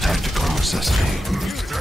Tactical necessity.